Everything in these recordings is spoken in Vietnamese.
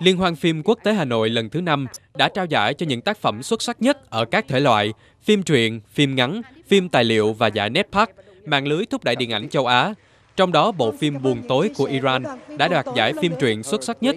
Liên hoan phim quốc tế Hà Nội lần thứ 5 đã trao giải cho những tác phẩm xuất sắc nhất ở các thể loại phim truyện, phim ngắn, phim tài liệu và giải NetPark, mạng lưới thúc đẩy điện ảnh châu Á. Trong đó, bộ phim Buồn tối của Iran đã đoạt giải phim truyện xuất sắc nhất.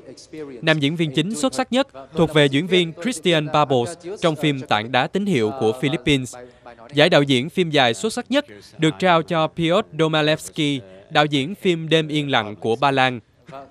Nam diễn viên chính xuất sắc nhất thuộc về diễn viên Christian Babos trong phim Tảng đá tín hiệu của Philippines. Giải đạo diễn phim dài xuất sắc nhất được trao cho Piotr Domalevsky, đạo diễn phim Đêm yên lặng của Ba Lan.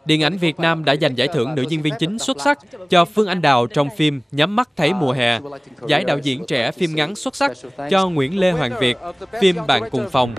Điện ảnh Việt Nam đã giành giải thưởng nữ diễn viên chính xuất sắc cho Phương Anh Đào trong phim Nhắm mắt thấy mùa hè, giải đạo diễn trẻ phim ngắn xuất sắc cho Nguyễn Lê Hoàng Việt, phim Bạn cùng phòng,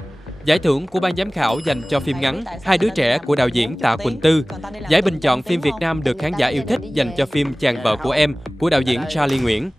Giải thưởng của ban giám khảo dành cho phim ngắn Hai đứa trẻ của đạo diễn Tạ Quỳnh Tư. Giải bình chọn phim Việt Nam được khán giả yêu thích dành cho phim Chàng vợ của em của đạo diễn Charlie Nguyễn.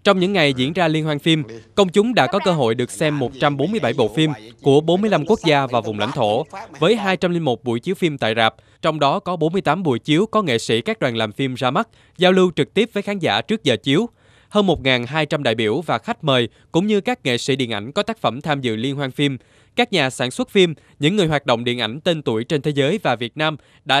Trong những ngày diễn ra liên hoan phim, công chúng đã có cơ hội được xem 147 bộ phim của 45 quốc gia và vùng lãnh thổ, với 201 buổi chiếu phim tại rạp, trong đó có 48 buổi chiếu có nghệ sĩ các đoàn làm phim ra mắt, giao lưu trực tiếp với khán giả trước giờ chiếu. Hơn 1.200 đại biểu và khách mời, cũng như các nghệ sĩ điện ảnh có tác phẩm tham dự liên hoan phim, các nhà sản xuất phim, những người hoạt động điện ảnh tên tuổi trên thế giới và Việt Nam đã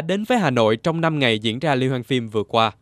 đến với Hà Nội trong 5 ngày diễn ra liên hoan phim vừa qua.